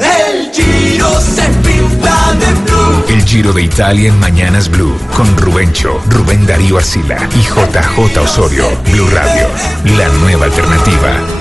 El Giro se pinta de blue. El Giro de Italia en Mañanas Blue con Rubencho, Rubén Darío Arcila y JJ Osorio. Blue Radio, la nueva alternativa.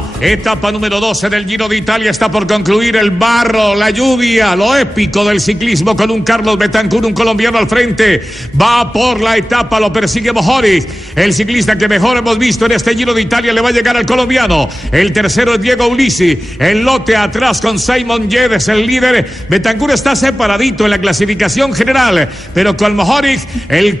Etapa número 12 del Giro de Italia está por concluir el barro, la lluvia, lo épico del ciclismo con un Carlos Betancur, un colombiano al frente. Va por la etapa, lo persigue Mojoric, el ciclista que mejor hemos visto en este Giro de Italia le va a llegar al colombiano. El tercero es Diego Ulisi, el lote atrás con Simon Yedes, el líder. Betancur está separadito en la clasificación general, pero con Mojoric, el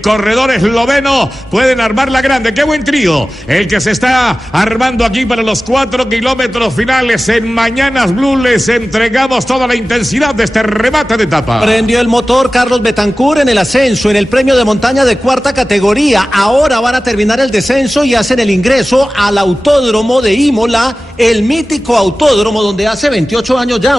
corredor esloveno, pueden armar la grande. ¡Qué buen trío! El que se está armando aquí para los cuatro kilómetros finales en Mañanas Blue les entregamos toda la intensidad de este remate de etapa. Prendió el motor Carlos Betancur en el ascenso, en el premio de montaña de cuarta categoría. Ahora van a terminar el descenso y hacen el ingreso al autódromo de Imola, el mítico autódromo donde hace 28 años ya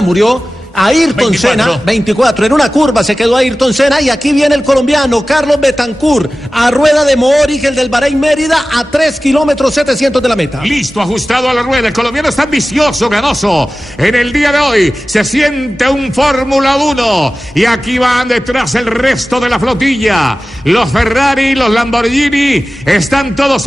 murió Ayrton 24. Senna, 24, en una curva se quedó Ayrton Senna y aquí viene el colombiano Carlos Betancur a rueda de Moric, el del Bahrein Mérida, a 3 kilómetros 700 de la meta. Listo, ajustado a la rueda. El colombiano está ambicioso, ganoso. En el día de hoy se siente un Fórmula 1. Y aquí van detrás el resto de la flotilla. Los Ferrari, los Lamborghini, están todos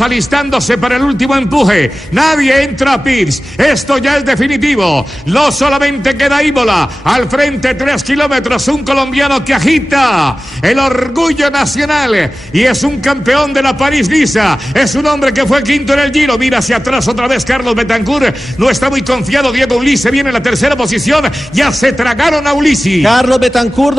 alistándose para el último empuje. Nadie entra a pits. Esto ya es definitivo. No solamente queda Imola. Al frente, tres kilómetros. Un colombiano que agita el orgullo nacional. Y es un campeón de la París-Niza. Es un hombre que fue quinto en el Giro. Mira hacia atrás otra vez Carlos Betancourt. No está muy confiado. Diego Ulisse viene en la tercera posición. Ya se tragaron a Ulisi. Carlos Betancourt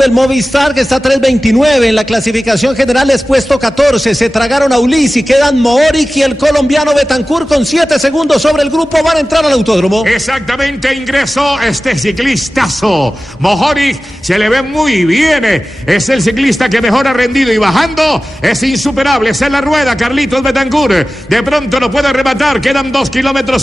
del Movistar que está 3.29 en la clasificación general es puesto 14. Se tragaron a Ulisi, quedan Mooric y el colombiano Betancourt con 7 segundos sobre el grupo. Van a entrar al autódromo. Exactamente, ingresó este ciclistazo. Mojoric se le ve muy bien. Es el ciclista que mejor ha rendido y bajando es insuperable. Es en la rueda, Carlitos Betancourt. De pronto lo puede rematar. Quedan 2 kilómetros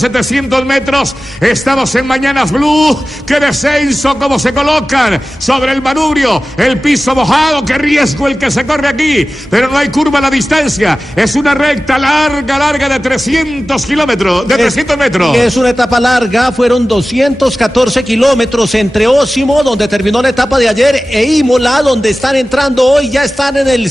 700 metros. Estamos en Mañanas Blue. ¡Qué descenso! ¿Cómo se colocan sobre el manubrio? El piso mojado. ¡Qué riesgo el que se corre aquí! Pero no hay curva a la distancia. Es una recta larga, larga de 300 kilómetros. De 300 metros. Es una etapa larga, fueron 214 kilómetros entre Ósimo, donde terminó la etapa de ayer, e Imola, donde están entrando hoy, ya están en el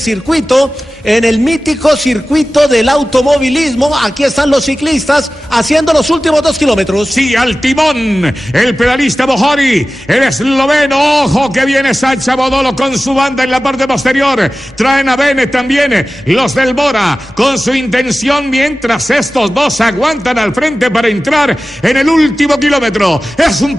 circuito, en el mítico circuito del automovilismo. Aquí están los ciclistas haciendo los últimos dos kilómetros. Sí, al timón, el pedalista Bojori, el esloveno, ojo que viene Sacha Bodolo con su banda en la parte posterior, traen a Bennett también, los del Bora, con su intención, mientras estos dos aguantan al frente para entrar en el último kilómetro. Es un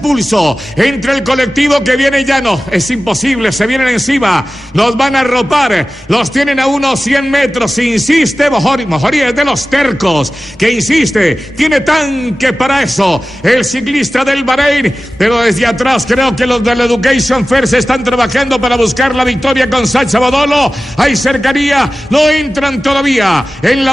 pulso entre el colectivo que viene llano, es imposible, se vienen encima, los van a arropar, los tienen a unos 100 metros, insiste Bojori es de los tercos, que insiste, tiene tanque para eso, el ciclista del Bahrein, pero desde atrás creo que los del Education First están trabajando para buscar la victoria con Sacha Bodolo, hay cercanía, no entran todavía en la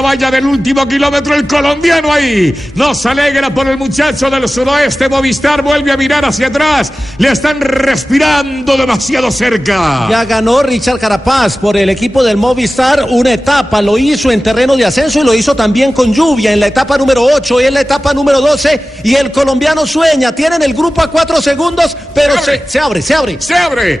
valla del último kilómetro, el colombiano ahí, nos alegra por el muchacho del suroeste, Movistar vuelve a mirar hacia atrás, le están respirando demasiado cerca. Ya ganó Richard Carapaz por el equipo del Movistar una etapa, lo hizo en terreno de ascenso y lo hizo también con lluvia en la etapa número 8 y en la etapa número 12 y el colombiano sueña, tienen el grupo a 4 segundos, pero se, se abre, se abre. Se abre,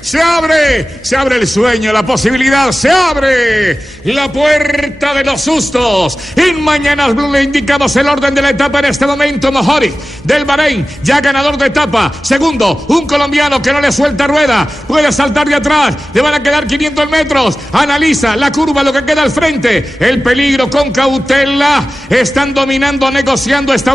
se abre, se abre el sueño, la posibilidad, se abre la puerta de los sustos. En Mañanas Blue le indicamos el orden de la etapa en este momento. Mojori del Bahrein, ya ganador de etapa. Segundo, un colombiano que no le suelta rueda, puede saltar de atrás, le van a quedar 500 metros. Analiza la curva lo que queda al frente. El peligro con cautela. Están dominando, negociando esta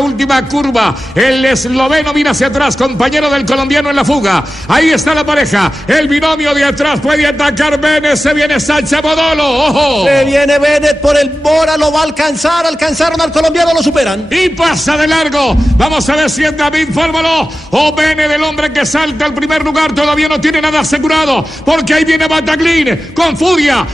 última curva. El esloveno mira hacia atrás, compañero del colombiano en la fuga. Ahí está la pareja. El binomio de atrás puede atacar Bennett. Se viene Sacha Bodolo. ¡Ojo! Se viene Bennett por el Bora, lo va a alcanzar. Alcanzaron al colombiano, lo superan. Y pasa de largo. Vamos a ver si es David Fórmalo o Bennett, el hombre que salta al primer lugar. Todavía no tiene nada asegurado. Porque ahí viene Bataglin con furia,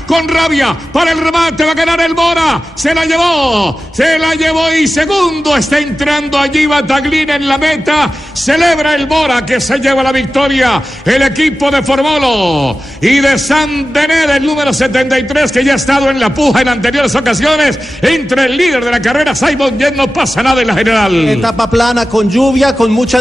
con rabia. Para el remate va a ganar el Bora. Se la llevó. Se la llevó y segundo está entrando allí Bataglin en la meta. Celebra el Bora que se lleva la victoria. El equipo de Formolo y de San Denet, el número 73 que ya ha estado en la puja en anteriores ocasiones entre el líder de la carrera Simon Yen no pasa nada en la general. Etapa plana con lluvia, con mucha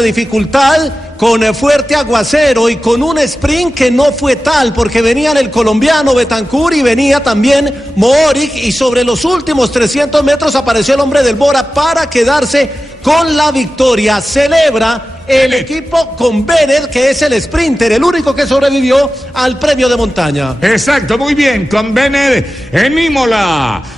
dificultad, con eh, fuerte aguacero y con un sprint que no fue tal porque venían el colombiano Betancur y venía también Mohoric y sobre los últimos 300 metros apareció el hombre del Bora para quedarse con la victoria. Celebra el equipo con Bennett, que es el sprinter, el único que sobrevivió al premio de montaña. Exacto, muy bien, con Bennett en Imola,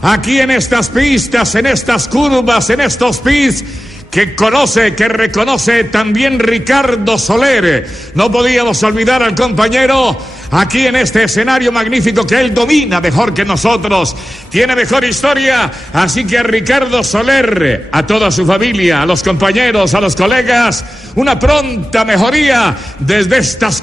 aquí en estas pistas, en estas curvas, en estos pits que conoce, que reconoce también Ricardo Soler. No podíamos olvidar al compañero aquí en este escenario magnífico que él domina mejor que nosotros. Tiene mejor historia. Así que a Ricardo Soler, a toda su familia, a los compañeros, a los colegas, una pronta mejoría desde estas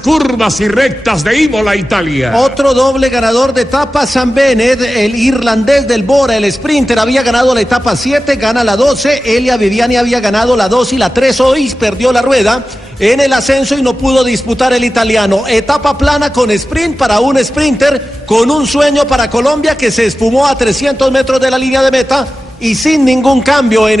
curvas y rectas de Imola, Italia. Otro doble ganador de etapa, San Bennett, el irlandés del Bora, el sprinter, había ganado la etapa 7, gana la 12. Elia Viviani había ganado la 2 y la 3 hoy, perdió la rueda en el ascenso y no pudo disputar el italiano. Etapa plana con sprint para un sprinter, con un sueño para Colombia que se espumó a 300 metros de la línea de meta y sin ningún cambio en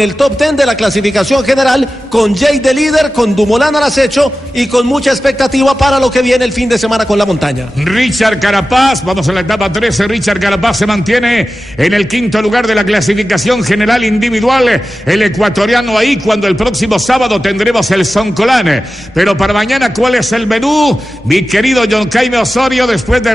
el top 10 de la clasificación general, con Jay de líder, con Dumoulin al acecho y con mucha expectativa para lo que viene el fin de semana con la montaña. Richard Carapaz, vamos a la etapa 13, Richard Carapaz se mantiene en el quinto lugar de la clasificación general individual, el ecuatoriano ahí cuando el próximo sábado tendremos el Soncolán. Pero para mañana, ¿cuál es el menú? Mi querido John Jaime Osorio, después de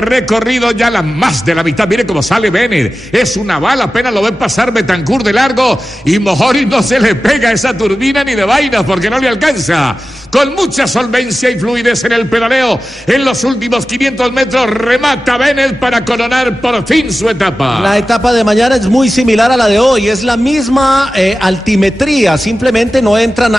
recorrido ya la más de la mitad, mire cómo sale Bennett, es una bala, apenas lo ven pasar Betancourt de largo y Mojori no se le pega esa turbina ni de vainas porque no le alcanza. Con mucha solvencia y fluidez en el pedaleo, en los últimos 500 metros remata Bennett para coronar por fin su etapa. La etapa de mañana es muy similar a la de hoy, es la misma eh, altimetría, simplemente no entran a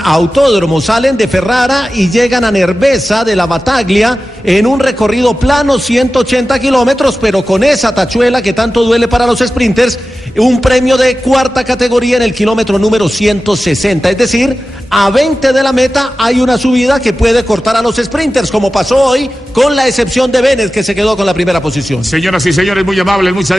autódromo, salen de Ferrara y llegan a Nervesa de la Bataglia en un recorrido plano 180 kilómetros, pero con esa tachuela que tanto duele para los sprinters, un premio de cuarta categoría en el kilómetro número 160, es decir, a 20 de la meta hay una subida que puede cortar a los sprinters, como pasó hoy, con la excepción de Bennett, que se quedó con la primera posición. Señoras y señores, muy amables, muchas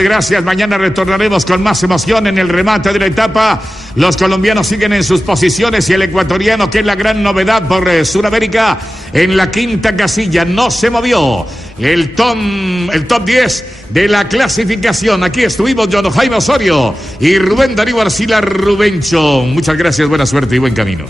gracias. Mañana retornaremos con más emoción en el remate de la etapa. Los colombianos siguen en sus posiciones y el ecuatoriano, que es la gran novedad por eh, Sudamérica, en la quinta casilla, no se movió. El, tom, el top 10 de la clasificación. Aquí estuvimos John Jaime Osorio y Rubén Darío Arcila Rubencho. Muchas gracias, buena suerte y buen camino.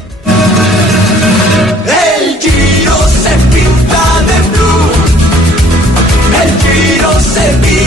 Giro